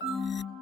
Bye.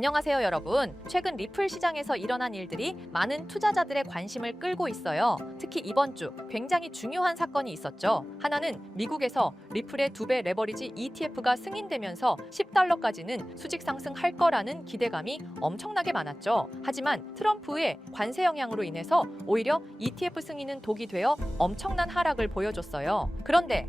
안녕하세요, 여러분. 최근 리플 시장에서 일어난 일들이 많은 투자자들의 관심을 끌고 있어요. 특히 이번 주 굉장히 중요한 사건이 있었죠. 하나는 미국에서 리플의 두 배 레버리지 ETF가 승인되면서 10달러까지는 수직 상승할 거라는 기대감이 엄청나게 많았죠. 하지만 트럼프의 관세 영향으로 인해서 오히려 ETF 승인은 독이 되어 엄청난 하락을 보여줬어요. 그런데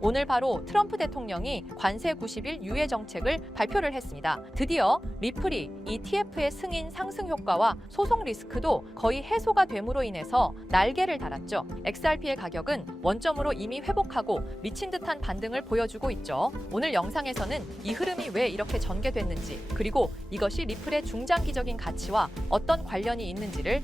오늘 바로 트럼프 대통령이 관세 90일 유예 정책을 발표를 했습니다. 드디어 리플이 ETF의 승인 상승 효과와 소송 리스크도 거의 해소가 됨으로 인해서 날개를 달았죠. XRP의 가격은 원점으로 이미 회복하고 미친 듯한 반등을 보여주고 있죠. 오늘 영상에서는 이 흐름이 왜 이렇게 전개됐는지 그리고 이것이 리플의 중장기적인 가치와 어떤 관련이 있는지를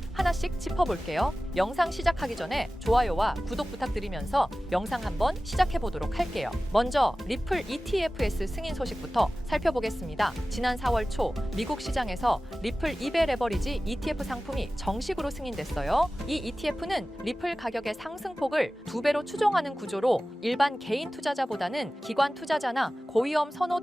하나씩 짚어볼게요. 영상 시작하기 전에 좋아요와 구독 부탁드리면서 영상 한번 시작해 보도록 할게요. 먼저 리플 ETFS 승인 소식부터 살펴보겠습니다. 지난 4월 초 미국 시 장에서 리플 2배 레버리지 ETF 상품이 정식으로 승인됐어요. 이 ETF는 리플 가격의 상승폭을 두 배로 추종하는 구조로 일반 개인 투자자보다는 기관 투자자나 고위험 선호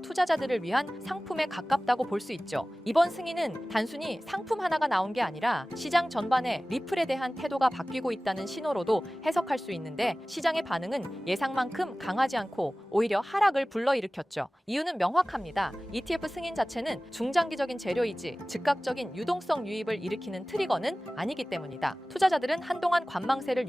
투자자들을 위한 상품에 가깝다고 볼 수 있죠. 이번 승인은 단순히 상품 하나가 나온 게 아니라 시장 전반에 리플에 대한 태도가 바뀌고 있다는 신호로도 해석할 수 있는데 시장의 반응은 예상만큼 강하지 않고 오히려 하락을 불러일으켰죠. 이유는 명확합니다. ETF 승인 자체는 중장기적인 재료 이지 즉각적인 유동성 유입을 일으키는 트리거는 아니기 때문이다. 투자자들은 한동안 관망세를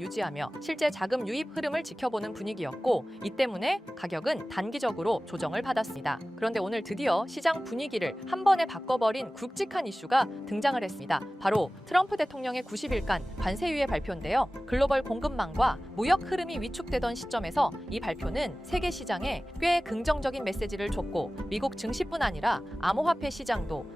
유지하며 실제 자금 유입 흐름을 지켜보는 분위기였고 이 때문에 가격은 단기적으로 조정을 받았습니다. 그런데 오늘 드디어 시장 분위기를 한 번에 바꿔버린 굵직한 이슈가 등장을 했습니다. 바로 트럼프 대통령의 90일간 관세 유예 발표인데요. 글로벌 공급망과 무역 흐름이 위축되던 시점에서 이 발표는 세계 시장에 꽤 긍정적인 메시지를 줬고 미국 증시뿐 아니라 암호화폐 시장도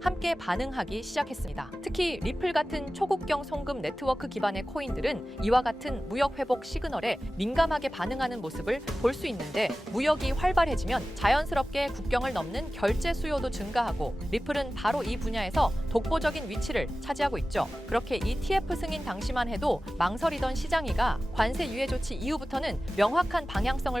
함께 반응하기 시작했습니다. 특히 리플 같은 초국경 송금 네트워크 기반의 코인들은 이와 같은 무역 회복 시그널에 민감하게 반응하는 모습을 볼 수 있는데 무역이 활발해지면 자연스럽게 국경을 넘는 결제 수요도 증가하고 리플은 바로 이 분야에서 독보적인 위치를 차지하고 있죠. 그렇게 ETF 승인 당시만 해도 망설이던 시장이가 관세 유예 조치 이후부터는 명확한 방향성을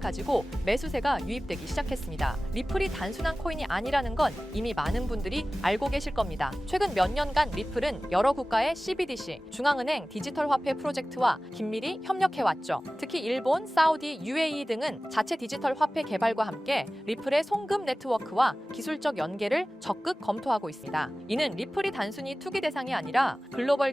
가지고 매수세가 유입되기 시작했습니다. 리플이 단순한 코인이 아니라는 건 이미 많은 분들이 알고 계실 겁니다. 최근 몇 년간 리플은 여러 국가의 CBDC, 중앙은행 디지털 화폐 프로젝트와 긴밀히 협력해왔죠. 특히 일본, 사우디, UAE 등은 자체 디지털 화폐 개발과 함께 리플의 송금 네트워크와 기술적 연계를 적극 검토하고 있습니다. 이는 리플이 단순히 투기 대상이 아니라 글로벌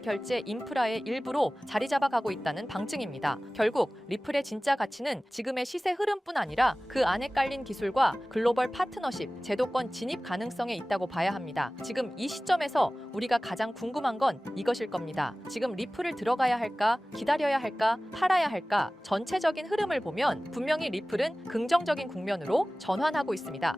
결제 인프라의 일부로 자리 잡아가고 있다는 방증입니다. 결국 리플의 진짜 가치는 지금의 시세 흐름뿐 아니라 그 안에 깔린 기술과 글로벌 파트너십, 제도권 진입 가능성에 있다고 봐야 합니다. 지금 이 시점에서 우리가 가장 궁금한 건 이것일 겁니다. 지금 리플을 들어가야 할까, 기다려야 할까, 팔아야 할까? 전체적인 흐름을 보면 분명히 리플은 긍정적인 국면으로 전환하고 있습니다.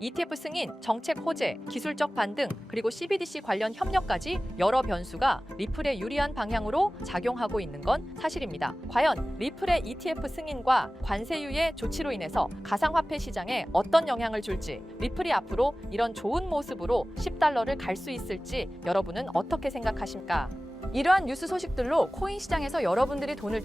ETF 승인, 정책 호재, 기술적 반등, 그리고 CBDC 관련 협력까지 여러 변수가 리플의 유리한 방향으로 작용하고 있는 건 사실입니다. 과연 리플의 ETF 승인과 관세 유예 조치로 인해서 가상화폐 시장에 어떤 영향을 줄지, 리플이 앞으로 이런 좋은 모습으로 10달러를 갈수 있을지 여러분은 어떻게 생각하십니까? 이러한 뉴스 소식들로 코인 시장에서 여러분들이 돈을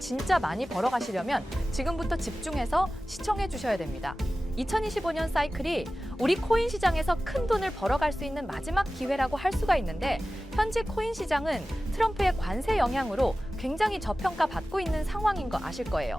진짜 많이 벌어가시려면 지금부터 집중해서 시청해 주셔야 됩니다. 2025년 사이클이 우리 코인 시장에서 큰 돈을 벌어갈 수 있는 마지막 기회라고 할 수가 있는데 현재 코인 시장은 트럼프의 관세 영향으로 굉장히 저평가 받고 있는 상황인 거 아실 거예요.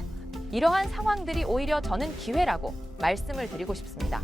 이러한 상황들이 오히려 저는 기회라고 말씀을 드리고 싶습니다.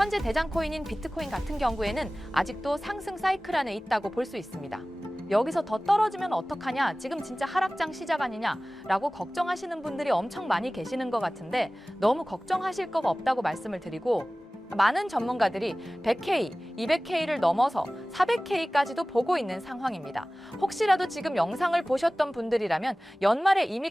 현재 대장 코인인 비트코인 같은 경우에는 아직도 상승 사이클 안에 있다고 볼 수 있습니다. 여기서 더 떨어지면 어떡하냐, 지금 진짜 하락장 시작 아니냐라고 걱정하시는 분들이 엄청 많이 계시는 것 같은데 너무 걱정하실 거가 없다고 말씀을 드리고 많은 전문가들이 100K, 200K를 넘어서 400K까지도 보고 있는 상황입니다. 혹시라도 지금 영상을 보셨던 분들이라면 연말에 이미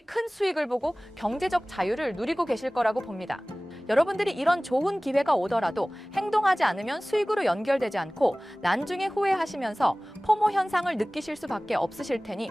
큰 수익을 보고 경제적 자유를 누리고 계실 거라고 봅니다. 여러분들이 이런 좋은 기회가 오더라도 행동하지 않으면 수익으로 연결되지 않고 나중에 후회하시면서 포모 현상을 느끼실 수밖에 없으실 테니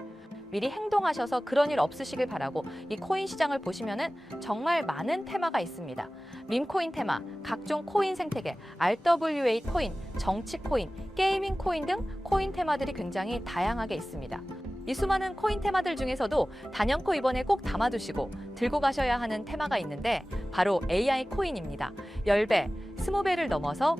미리 행동하셔서 그런 일 없으시길 바라고 이 코인 시장을 보시면은 정말 많은 테마가 있습니다. 밈코인 테마, 각종 코인 생태계, RWA 코인, 정치 코인, 게이밍 코인 등 코인 테마들이 굉장히 다양하게 있습니다. 이 수많은 코인 테마들 중에서도 단연코 이번에 꼭 담아두시고 들고 가셔야 하는 테마가 있는데 바로 AI 코인입니다. 10배, 20배를 넘어서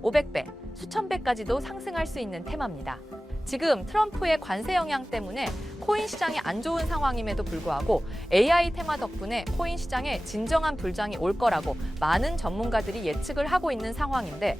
500배, 수천 배까지도 상승할 수 있는 테마입니다. 지금 트럼프의 관세 영향 때문에 코인 시장이 안 좋은 상황임에도 불구하고 AI 테마 덕분에 코인 시장에 진정한 불장이 올 거라고 많은 전문가들이 예측을 하고 있는 상황인데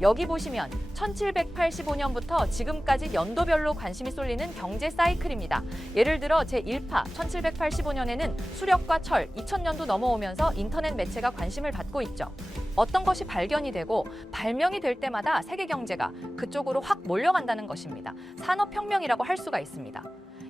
여기 보시면 1785년부터 지금까지 연도별로 관심이 쏠리는 경제 사이클입니다. 예를 들어 제1파 1785년에는 수력과 철, 2000년도 넘어오면서 인터넷 매체가 관심을 받고 있죠. 어떤 것이 발견이 되고 발명이 될 때마다 세계 경제가 그쪽으로 확 몰려간다는 것입니다. 산업혁명이라고 할 수가 있습니다.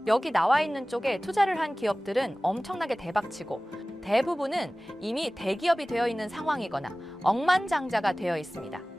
여기 나와 있는 쪽에 투자를 한 기업들은 엄청나게 대박치고 대부분은 이미 대기업이 되어 있는 상황이거나 억만장자가 되어 있습니다.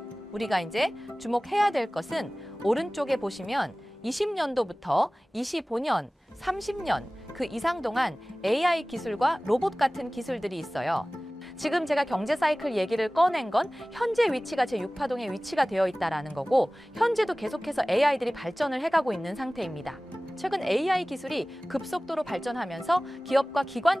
우리가 이제 주목해야 될 것은 오른쪽에 보시면 20년도부터 25년, 30년 그 이상 동안 AI 기술과 로봇 같은 기술들이 있어요. 지금 제가 경제 사이클 얘기를 꺼낸 건 현재 위치가 제 6파동의 위치가 되어 있다라는 거고 현재도 계속해서 AI들이 발전을 해가고 있는 상태입니다. 최근 AI 기술이 급속도로 발전하면서 기업과 기관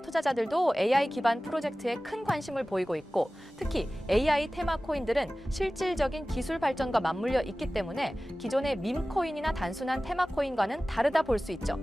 투자자들도 AI 기반 프로젝트에 큰 관심을 보이고 있고 특히 AI 테마 코인들은 실질적인 기술 발전과 맞물려 있기 때문에 기존의 밈 코인이나 단순한 테마 코인과는 다르다 볼 수 있죠.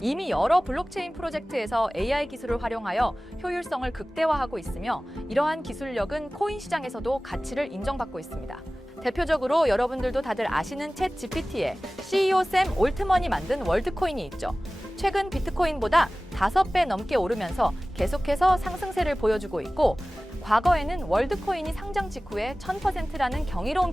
이미 여러 블록체인 프로젝트에서 AI 기술을 활용하여 효율성을 극대화하고 있으며 이러한 기술력은 코인 시장에서도 가치를 인정받고 있습니다. 대표적으로 여러분들도 다들 아시는 챗 GPT에 CEO 샘 올트먼이 만든 월드코인이 있죠. 최근 비트코인보다 5배 넘게 오르면서 계속해서 상승세를 보여주고 있고 과거에는 월드코인이 상장 직후에 1000%라는 경이로운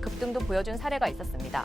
급등도 보여준 사례가 있었습니다.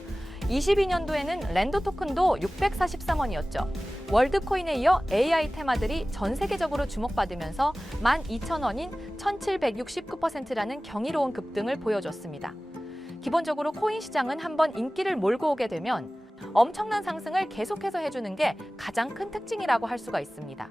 22년도에는 랜도 토큰도 643원이었죠. 월드코인에 이어 AI 테마들이 전 세계적으로 주목받으면서 12,000원인 1769%라는 경이로운 급등을 보여줬습니다. 기본적으로 코인 시장은 한번 인기를 몰고 오게 되면 엄청난 상승을 계속해서 해주는 게 가장 큰 특징이라고 할 수가 있습니다.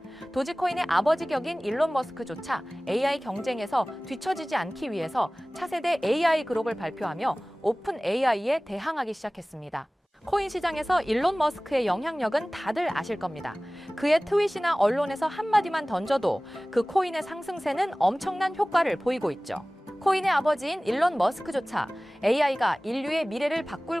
도지코인의 아버지 격인 일론 머스크조차 AI 경쟁에서 뒤처지지 않기 위해서 차세대 AI 그룹을 발표하며 오픈 AI에 대항하기 시작했습니다. 코인 시장에서 일론 머스크의 영향력은 다들 아실 겁니다. 그의 트윗이나 언론에서 한마디만 던져도 그 코인의 상승세는 엄청난 효과를 보이고 있죠. 코인의 아버지인 일론 머스크조차 AI가 인류의 미래를 바꿀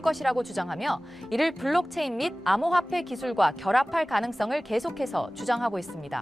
것이라고 주장하며 이를 블록체인 및 암호화폐 기술과 결합할 가능성을 계속해서 주장하고 있습니다.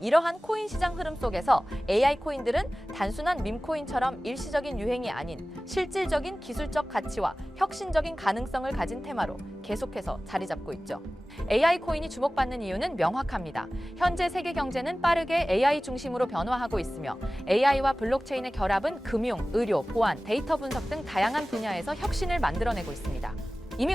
이러한 코인 시장 흐름 속에서 AI 코인들은 단순한 밈코인처럼 일시적인 유행이 아닌 실질적인 기술적 가치와 혁신적인 가능성을 가진 테마로 계속해서 자리 잡고 있죠. AI 코인이 주목받는 이유는 명확합니다. 현재 세계 경제는 빠르게 AI 중심으로 변화하고 있으며 AI와 블록체인의 결합은 금융, 의료, 보안, 데이터 분석 등 다양한 분야에서 혁신을 만들어내고 있습니다. 이미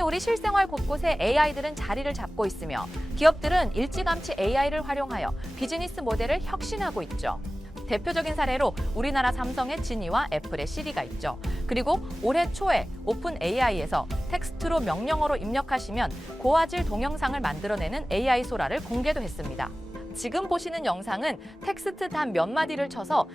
우리 실생활 곳곳에 AI들은 자리를 잡고 있으며 기업들은 일찌감치 AI를 활용하여 비즈니스 모델을 혁신하고 있죠. 대표적인 사례로 우리나라 삼성의 지니와 애플의 시리가 있죠. 그리고 올해 초에 오픈 AI에서 텍스트로 명령어로 입력하시면 고화질 동영상을 만들어내는 AI 소라를 공개도 했습니다. 지금 보시는 영상은 텍스트 단 몇 마디를 쳐서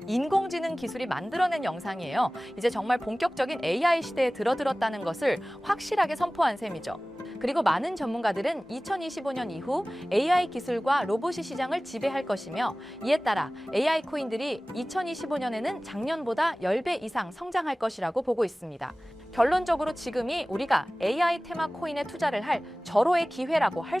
인공지능 기술이 만들어낸 영상이에요. 이제 정말 본격적인 AI 시대에 들어들었다는 것을 확실하게 선포한 셈이죠. 그리고 많은 전문가들은 2025년 이후 AI 기술과 로봇이 시장을 지배할 것이며 이에 따라 AI 코인들이 2025년에는 작년보다 10배 이상 성장할 것이라고 보고 있습니다. 결론적으로 지금이 우리가 AI 테마 코인에 투자를 할 절호의 기회라고 할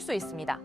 수 있습니다.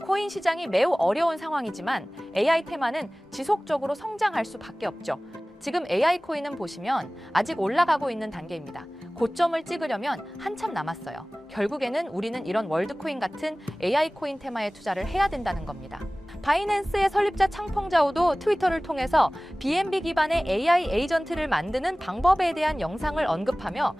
코인 시장이 매우 어려운 상황이지만 AI 테마는 지속적으로 성장할 수밖에 없죠. 지금 AI 코인은 보시면 아직 올라가고 있는 단계입니다. 고점을 찍으려면 한참 남았어요. 결국에는 우리는 이런 월드코인 같은 AI 코인 테마에 투자를 해야 된다는 겁니다. 바이낸스의 설립자 창펑자오도 트위터를 통해서 BNB 기반의 AI 에이전트를 만드는 방법에 대한 영상을 언급하며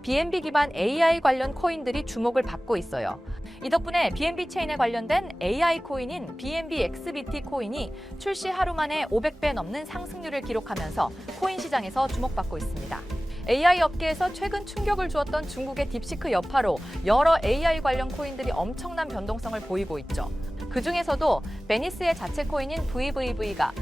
BNB 기반 AI 관련 코인들이 주목을 받고 있어요. 이 덕분에 BNB 체인에 관련된 AI 코인인 BNB XBT 코인이 출시 하루 만에 500배 넘는 상승률을 기록하면서 코인 시장에서 주목받고 있습니다. AI 업계에서 최근 충격을 주었던 중국의 딥시크 여파로 여러 AI 관련 코인들이 엄청난 변동성을 보이고 있죠. 그 중에서도 베니스의 자체 코인인 VVV가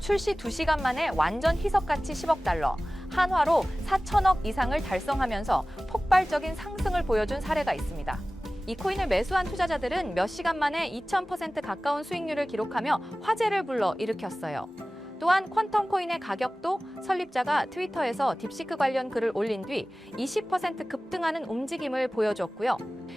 출시 2시간 만에 완전 희석가치 10억 달러, 한화로 4천억 이상을 달성하면서 폭발적인 상승을 보여준 사례가 있습니다. 이 코인을 매수한 투자자들은 몇 시간 만에 2000% 가까운 수익률을 기록하며 화제를 불러 일으켰어요. 또한 퀀텀 코인의 가격도 설립자가 트위터에서 딥시크 관련 글을 올린 뒤 20% 급등하는 움직임을 보여줬고요.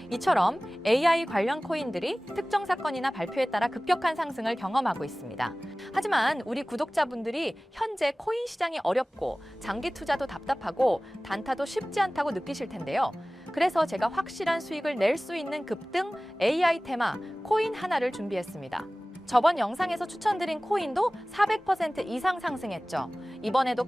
이처럼 AI 관련 코인들이 특정 사건이나 발표에 따라 급격한 상승을 경험하고 있습니다. 하지만 우리 구독자분들이 현재 코인 시장이 어렵고 장기 투자도 답답하고 단타도 쉽지 않다고 느끼실 텐데요. 그래서 제가 확실한 수익을 낼 수 있는 급등 AI 테마 코인 하나를 준비했습니다. 저번 영상에서 추천드린 코인도 400% 이상 상승했죠. 이번에도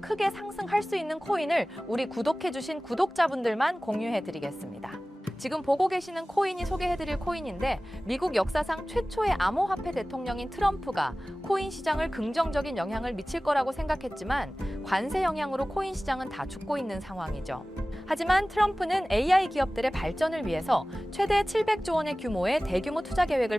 크게 상승할 수 있는 코인을 우리 구독해주신 구독자분들만 공유해드리겠습니다. 지금 보고 계시는 코인이 소개해드릴 코인인데 미국 역사상 최초의 암호화폐 대통령인 트럼프가 코인 시장을 긍정적인 영향을 미칠 거라고 생각했지만 관세 영향으로 코인 시장은 다 죽고 있는 상황이죠. 하지만 트럼프는 AI 기업들의 발전을 위해서 최대 700조 원의 규모의 대규모 투자 계획을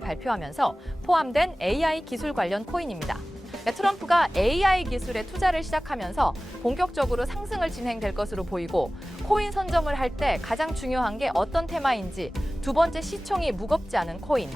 발표하면서 포함된 AI 기술 관련 코인입니다. 그러니까 트럼프가 AI 기술에 투자를 시작하면서 본격적으로 상승을 진행될 것으로 보이고 코인 선점을 할 때 가장 중요한 게 어떤 테마인지 두 번째 시총이 무겁지 않은 코인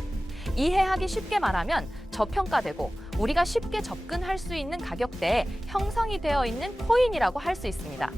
이해하기 쉽게 말하면 저평가되고 우리가 쉽게 접근할 수 있는 가격대에 형성이 되어 있는 코인이라고 할 수 있습니다.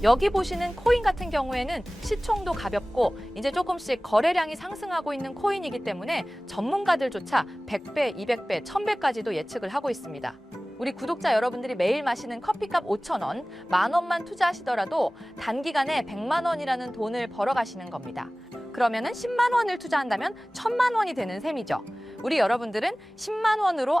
여기 보시는 코인 같은 경우에는 시총도 가볍고 이제 조금씩 거래량이 상승하고 있는 코인이기 때문에 전문가들조차 100배, 200배, 1000배까지도 예측을 하고 있습니다. 우리 구독자 여러분들이 매일 마시는 커피값 5천 원, 만 원만 투자하시더라도 단기간에 100만 원이라는 돈을 벌어 가시는 겁니다. 그러면 은 10만 원을 투자한다면 1000만 원이 되는 셈이죠. 우리 여러분들은 10만 원으로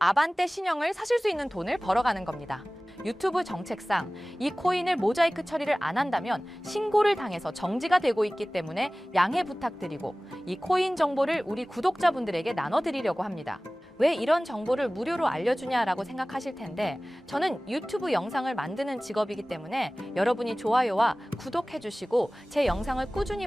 아반떼 신형을 사실 수 있는 돈을 벌어가는 겁니다. 유튜브 정책상 이 코인을 모자이크 처리를 안 한다면 신고를 당해서 정지가 되고 있기 때문에 양해 부탁드리고 이 코인 정보를 우리 구독자분들에게 나눠드리려고 합니다. 왜 이런 정보를 무료로 알려주냐라고 생각하실 텐데 저는 유튜브 영상을 만드는 직업이기 때문에 여러분이 좋아요와 구독해주시고 제 영상을 꾸준히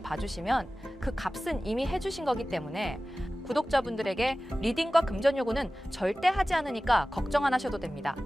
봐주시면 그 값은 이미 해주신 거기 때문에 구독자분들에게 리딩과 금전 요구는 절대 하지 않으니까 걱정 안 하셔도 됩니다.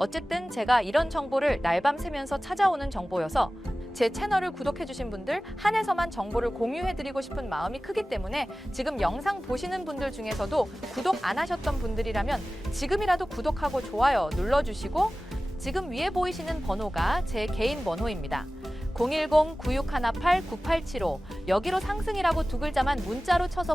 어쨌든 제가 이런 정보를 날밤 새면서 찾아오는 정보여서 제 채널을 구독해주신 분들 한해서만 정보를 공유해드리고 싶은 마음이 크기 때문에 지금 영상 보시는 분들 중에서도 구독 안 하셨던 분들이라면 지금이라도 구독하고 좋아요 눌러주시고 지금 위에 보이시는 번호가 제 개인 번호입니다. 010-9618-9875 여기로 상승이라고 두 글자만 문자로 쳐서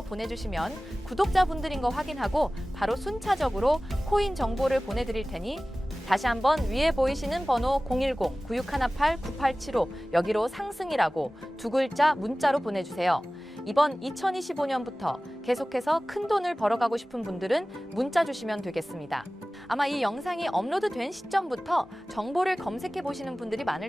보내주시면 구독자분들인 거 확인하고 바로 순차적으로 코인 정보를 보내드릴 테니 다시 한번 위에 보이시는 번호 010-9618-9875 여기로 상승이라고 두 글자 문자로 보내주세요. 이번 2025년부터 계속해서 큰 돈을 벌어가고 싶은 분들은 문자 주시면 되겠습니다. 아마 이 영상이 업로드된 시점부터 정보를 검색해 보시는 분들이 많을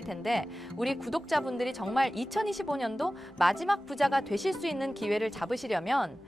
텐데 우리 구독자분들이 정말 2025년도 마지막 부자가 되실 수 있는 기회를 잡으시려면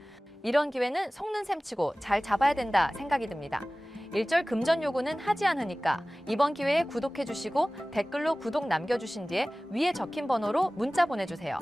이런 기회는 속는 셈치고 잘 잡아야 된다 생각이 듭니다. 일절 금전 요구는 하지 않으니까 이번 기회에 구독해 주시고 댓글로 구독 남겨주신 뒤에 위에 적힌 번호로 문자 보내주세요.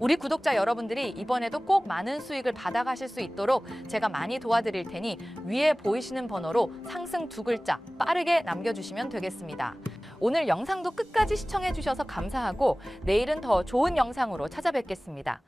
우리 구독자 여러분들이 이번에도 꼭 많은 수익을 받아가실 수 있도록 제가 많이 도와드릴 테니 위에 보이시는 번호로 상승 두 글자 빠르게 남겨주시면 되겠습니다. 오늘 영상도 끝까지 시청해 주셔서 감사하고 내일은 더 좋은 영상으로 찾아뵙겠습니다.